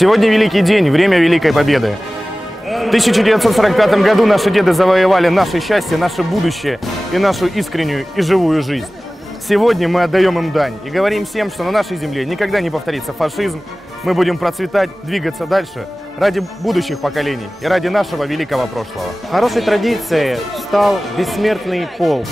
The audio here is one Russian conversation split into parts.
Сегодня великий день, время Великой Победы. В 1945 году наши деды завоевали наше счастье, наше будущее и нашу искреннюю и живую жизнь. Сегодня мы отдаем им дань и говорим всем, что на нашей земле никогда не повторится фашизм. Мы будем процветать, двигаться дальше ради будущих поколений и ради нашего великого прошлого. Хорошей традицией стал бессмертный полк,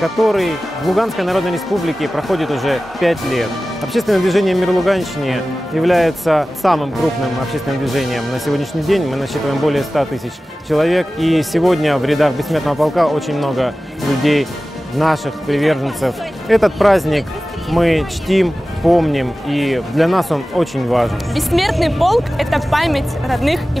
который в Луганской Народной Республике проходит уже пять лет. Общественное движение «Мир Луганщине» является самым крупным общественным движением на сегодняшний день. Мы насчитываем более 100 тысяч человек. И сегодня в рядах Бессмертного полка очень много людей, наших приверженцев. Этот праздник мы чтим, помним, и для нас он очень важен. Бессмертный полк – это память родных и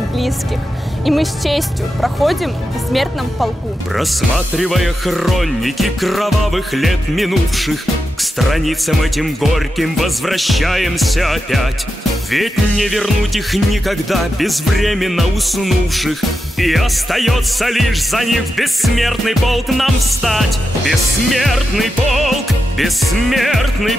близких. И мы с честью проходим в бессмертном полку. Просматривая хроники кровавых лет минувших, Страницам этим горьким возвращаемся опять. Ведь не вернуть их никогда безвременно уснувших. И остается лишь за них бессмертный полк нам встать. Бессмертный полк, бессмертный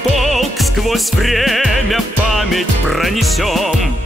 полк Сквозь время память пронесем.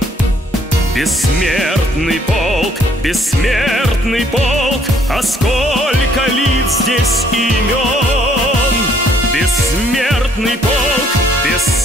Бессмертный полк, бессмертный полк, А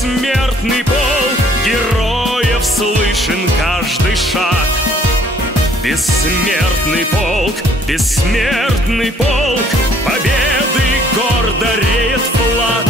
бессмертный полк, Героев слышен каждый шаг. Бессмертный полк, бессмертный полк, Победы гордо реет флаг.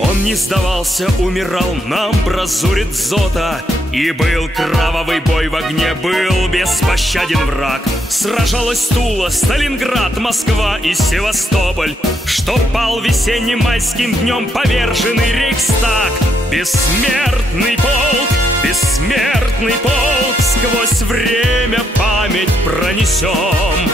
Он не сдавался, умирал, нам бразурит зота И был кровавый бой в огне, был беспощаден враг Сражалась Тула, Сталинград, Москва и Севастополь Что пал весенним майским днем поверженный Рейхстаг Бессмертный полк, бессмертный полк Сквозь время память пронесем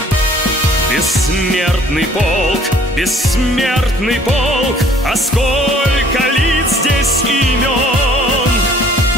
Бессмертный полк, бессмертный полк, а сколько лиц здесь имен?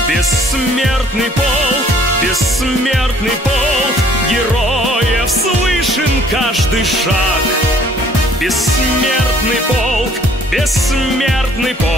Бессмертный полк, бессмертный полк, героев слышен каждый шаг. Бессмертный полк, бессмертный полк,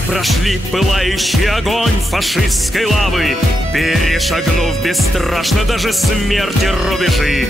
Прошли пылающий огонь фашистской лавы, Перешагнув бесстрашно даже смерти рубежи.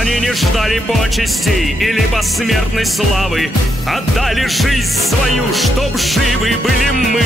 Они не ждали почестей или посмертной славы, Отдали жизнь свою, чтоб живы были мы.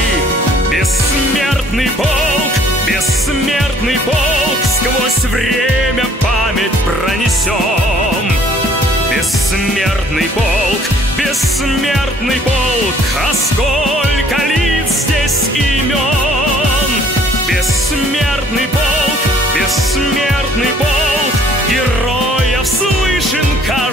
Бессмертный полк, бессмертный полк, Сквозь время память пронесем. Бессмертный полк, бессмертный полк, а